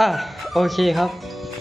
อะโอเคครับ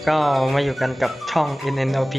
ก็มาอยู่กันกับช่อง NNLP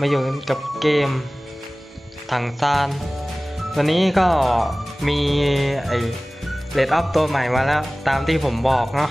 มาอยู่กันกับเกมถังซานวันนี้ก็มีไอเลดอัพตัวใหม่มาแล้ว ตามที่ผมบอกเนาะ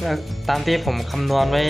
แล้วตามที่ผมคำนวณไว้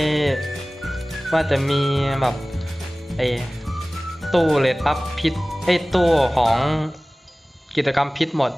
ว่าจะมีแบบไอตู้เลดอัพพิษไอตู้ของกิจกรรมพิษหมด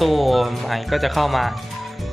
ตู้ใหม่ก็จะเข้ามา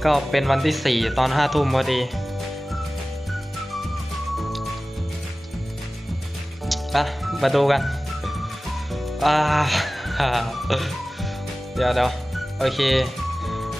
ก็เป็นวันที่ 4 ตอน5ทุ่มพอดีปะมาดูกันอ่าเดี๋ยวเดี๋ยวโอเค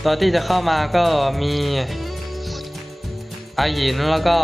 ตอนที่จะเข้ามาก็มีอาหยินแล้วก็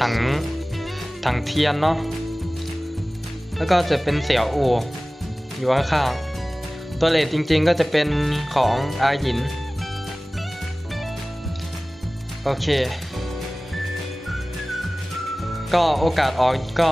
ถัง ถังเทียนเนาะแล้วก็จะเป็นเสี่ยวอูอยู่ข้างๆ ตัวเลทจริงๆก็จะเป็นของอาหิน โอเค ก็โอกาสออกก็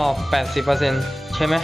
80%ใช่ไหม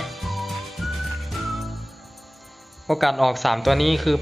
โอกาสออก 3 ตัวนี้คือ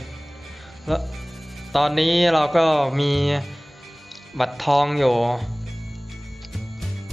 80%แล้วตอนนี้เราก็มีบัตรทองอยู่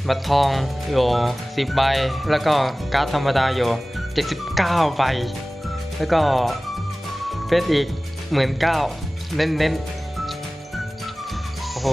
บัตรทองอยู่ 10 ใบ แล้วก็การ์ดธรรมดาอยู่ 79 ใบ แล้วก็เฟสอีกหมื่นเก้าเน้นเน้นโอ้โห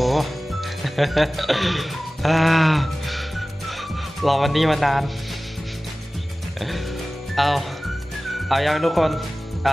รอวันนี้มานาน เอา เอายังทุกคน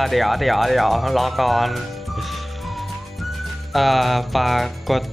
เดี๋ยวเดี๋ยวเดี๋ยวรอก่อนฝากกด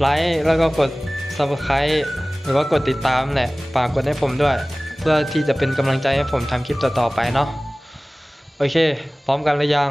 ไลค์แล้วก็กด subscribe หรือว่ากดติดตามแหละฝากกดให้ผมด้วย เพื่อที่จะเป็นกำลังใจให้ผมทำคลิปต่อๆไปเนาะ โอเค พร้อมกันหรือยัง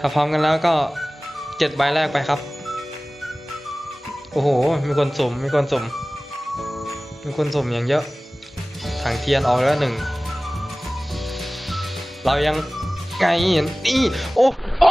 ถ้าพร้อมกันแล้วก็เจ็ดใบแรกไปครับ โอ้โห มีคนสมมีคนสมมีคนสมอย่างเยอะ ถังเทียนออกแล้วหนึ่ง เรายังไงนี่ โอ้โอ้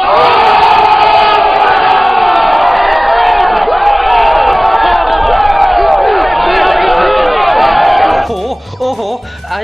โหโอ้โหไอ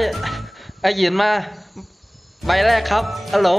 ไอหยินมา ใบแรกครับฮัลโหล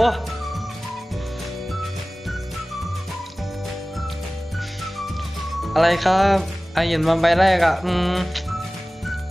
อะไรครับไอหยินมาใบแรกอะ่ะอืม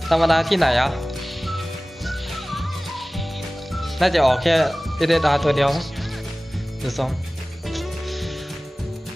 ธรรมดาที่ไหนอะ่ะน่าจะออกแค่เอเดดาตัวเดียวหรือสอง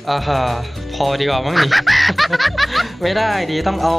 อ่าฮะพอดีกว่ามั้งนี่ ไม่ได้ดีต้องเอา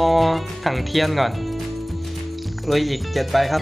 ถังเทียนก่อนเลยอีกเจ็ดใบครับ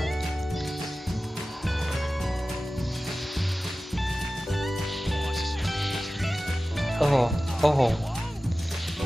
อ้โห โอ้โห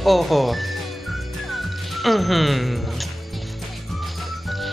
โอ้โห อือหือ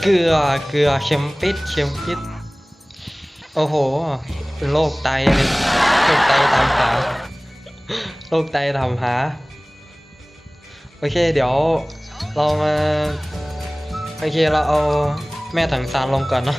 เกลือ เกลือเค็มปิดเค็มปิด โอ้โห เป็นโรคไตเลยโรคไตตามหาโรคไตตามหา โอเค เดี๋ยวเรามา โอเค เราเอาแม่ถังซานลงก่อนเนาะ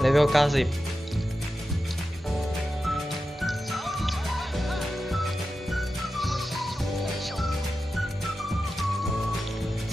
เลเวล90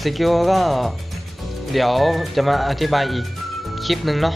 สกิลก็เดี๋ยวจะมาอธิบายอีกคลิปหนึ่งเนาะ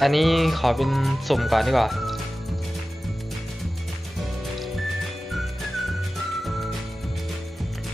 อันนี้ขอเป็นสุ่มก่อนดีกว่า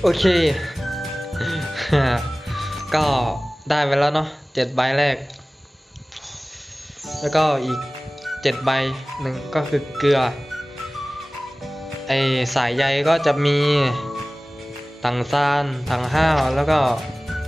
โอเค ก็ได้ไปแล้วเนาะเจ็ดใบแรก แล้วก็อีกเจ็ดใบหนึ่งก็คือเกลือ ไอสายใยก็จะมี ถังซานถังห้าวแล้วก็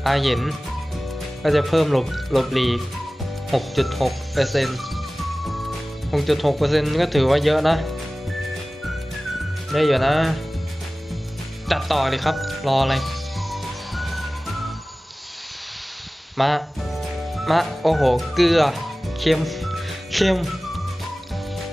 อาเหยินก็จะเพิ่มหลบหลบหลีก 6.6เปอร์เซ็นต์6.6เปอร์เซ็นต์ก็ถือว่าเยอะนะเยอะอยู่นะ จัดต่อเลยครับ รออะไร มา มา โอ้โห เกลือ เค็ม เค็ม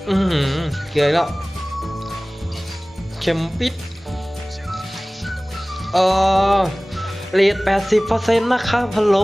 อือหือ เกลือแล้ว เค็มปิด เออเรทแปดสิบเปอร์เซ็นต์นะครับฮัลโหล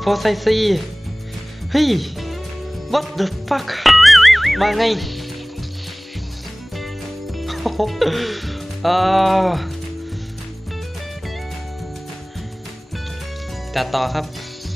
โฟไซซีเฮ้ย what the fuck มาไงเออจัดต่อครับ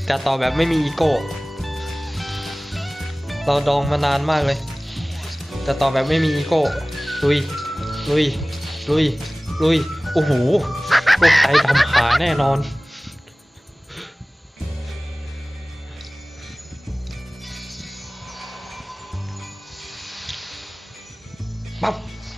จัดต่อแบบไม่มีอีโก้ เราดองมานานมากเลยแต่ต่อแบบไม่มีอีโก้ ลุย ลุย ลุย ลุยโอ้โหพวกไตทำขาแน่นอน ปั๊บ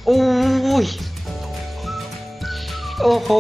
อุ้ย โอ้โห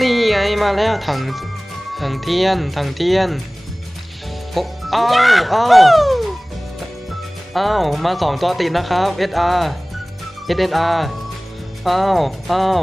นี่ไงมาแล้วถังถังเทียนถังเทียนโอ้อ้าวอ้าวอ้าว มาสองตัวติดนะครับ SR SSR อ้าวอ้าว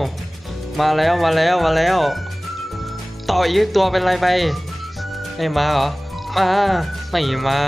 มาแล้วมาแล้วมาแล้ว ต่ออีกตัวเป็นไรไปไม่มาเหรอ มา ไม่มา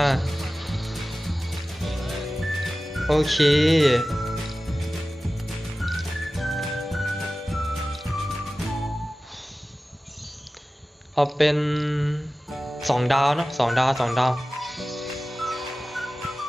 โอเคเอาเป็นสองดาวเนอะสองดาวสองดาว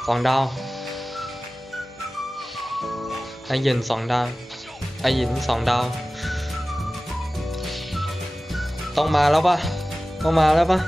สองดาวไอหยินสองดาว ไอหินสองดาว ต้องมาแล้วปะต้องมาแล้วปะ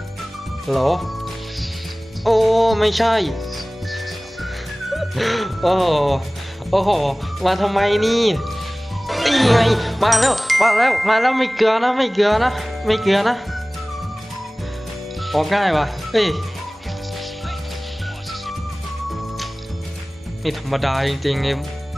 โหลโอ้ ไม่ใช่ โอ้โหโอ้โห มาทำไมนี่นี่ไง มาแล้ว มาแล้ว มาแล้วไม่เกลือนะ ไม่เกลือนะ ไม่เกลือนะ ออกง่ายว่ะ เฮ้ยไม่ธรรมดาจริงๆไอ้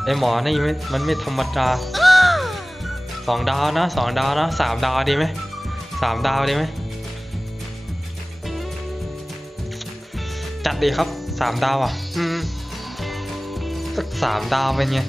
ไอหมอนี่มันไม่ธรรมดา สองดาวนะสองดาวนะสามดาวดีไหมสามดาวดีไหมจัดดีครับสามดาวอะ อืมสักสามดาวเป็นไง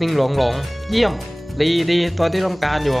นิ่งหลงหลงเยี่ยม ดีดีตัวที่ต้องการอยู่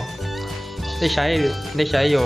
ได้ใช้ได้ใช้อยู่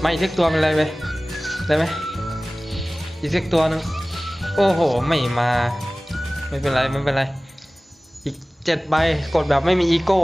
ไม่อีกสักตัวเป็นไรไปได้ไหมอีกสักตัวหนึงโอ้โห ไม่มา ไม่เป็นไรไม่เป็นไร อีกเจ็ดใบกดแบบไม่มีอีโก้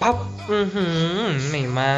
ปั๊บอือหือไม่มา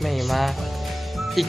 ไม่มา อีก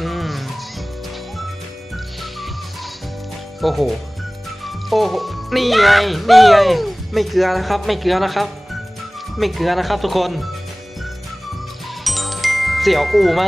อืมโอ้โห โอ้โห นี่ไง นี่ไง ไม่เกลือนะครับ ไม่เกลือนะครับ ไม่เกลือนะครับทุกคน เสี่ยวอู่มา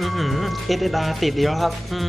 อือหือเอเดดาติดดีแล้วครับ อืม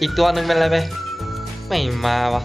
อีกตัวหนึ่งเป็นอะไรไป ไม่มาวะ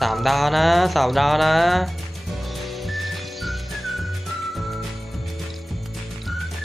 สามดาวนะสามดาวนะ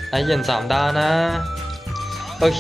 ไอเย็นสามดาวนะ โอเค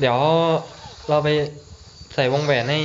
เดี๋ยวเราไปใส่วงแหวนให้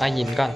อาหยินก่อน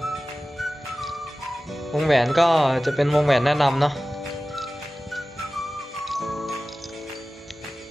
วงแหวนก็จะเป็นวงแหวนแนะนำเนาะ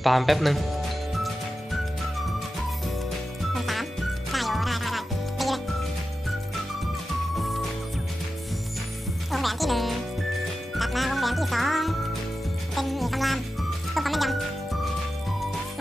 ฟาร์มแป๊บหนึ่ง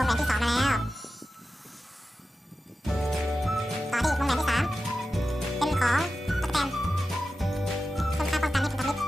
วงแหวนที่สองมาแล้ว ต่อที่วงแหวนที่สามเป็นของตั๊กแตนเพิ่มค่าป้องกันให้พันธมิตร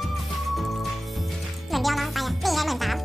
หมื่นเดียวน้องไปอะนี่ไงเหมื่นสาม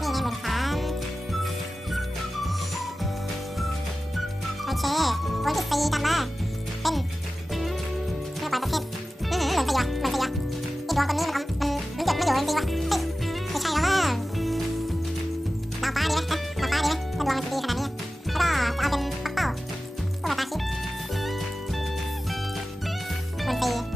นี่ไงเหมื่นสามโอเควงที่สี่กลับมาเป็นเรื่องปลายประเทศอือหือเหมือนสยองเหมือนสยองไอ้ดวงคนนี้มันมันมันหยุดไม่อยู่จริงวะ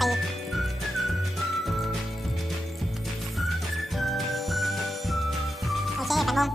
มันตีโอเคแปดโมง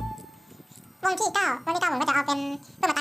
วงที่เก้าวงที่เก้าผมก็จะเอาเป็นตุ๊กตากันหลบหลีเนา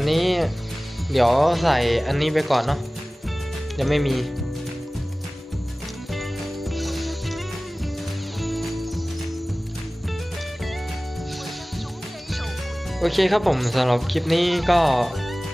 อันนี้เดี๋ยวใส่อันนี้ไปก่อนเนาะยังไม่มี โอเคครับผมสำหรับคลิปนี้ก็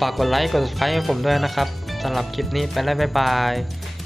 ฝากกดไลค์กด subscribe ให้ผมด้วยนะครับสำหรับคลิปนี้ไปแล้วบ๊ายบาย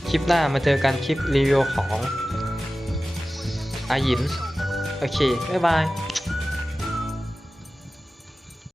คลิปหน้ามาเจอกันคลิปรีวิวของอาหยิน โอเค บ๊ายบาย